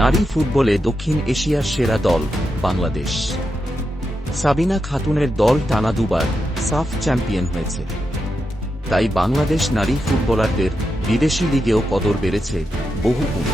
নারী ফুটবলে দক্ষিণ এশিয়ার সেরা দল, বাংলাদেশ। সাবিনা খাতুনের দল টানা দুবার সাফ চ্যাম্পিয়ন হয়েছে। তাই বাংলাদেশ নারী ফুটবলারদের বিদেশি লিগেও কদর বেড়েছে বহু গুণ।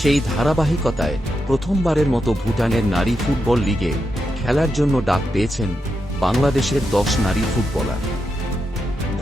সেই ধারাবাহিকতায় প্রথমবারের মতো ভুটানের নারী ফুটবল লিগে খেলার জন্য ডাক পেয়েছেন বাংলাদেশের দশ নারী ফুটবলার।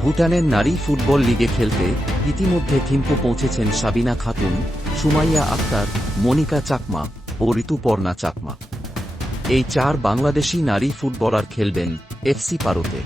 ভুটানের নারী ফুটবল লিগে খেলতে ইতিমধ্যে থিম্পু পৌঁছেছেন সাবিনা খাতুন, সুমাইয়া আক্তার, মনিকা চাকমা ও ঋতুপর্ণা চাকমা। এই চার বাংলাদেশি নারী ফুটবলার খেলবেন এফসি পারোতে।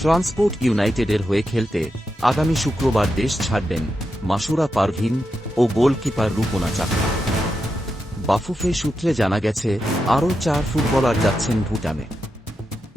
ট্রান্সপোর্ট ইউনাইটেডের হয়ে খেলতে আগামী শুক্রবার দেশ ছাড়বেন মাসুরা পারভিন ও গোলকিপার রূপনা চাকমা। বাফুফে সূত্রে জানা গেছে, আরও চার ফুটবলার যাচ্ছেন ভুটানে।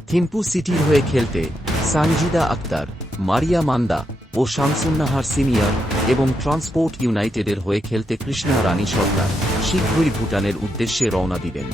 থিম্পু সিটির হয়ে খেলতে সানজিদা আক্তার, মারিয়া মান্দা ও শামসুন্নাহার সিনিয়র এবং ট্রান্সপোর্ট ইউনাইটেডের হয়ে খেলতে কৃষ্ণা রানী সরকার শীঘ্রই ভুটানের উদ্দেশ্যে রওনা দিবেন।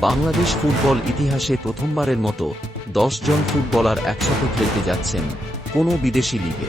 বাংলাদেশ ফুটবল ইতিহাসে প্রথমবারের মতো দশ জন ফুটবলার একসাথে খেলতে যাচ্ছেন কোনো বিদেশি লিগে।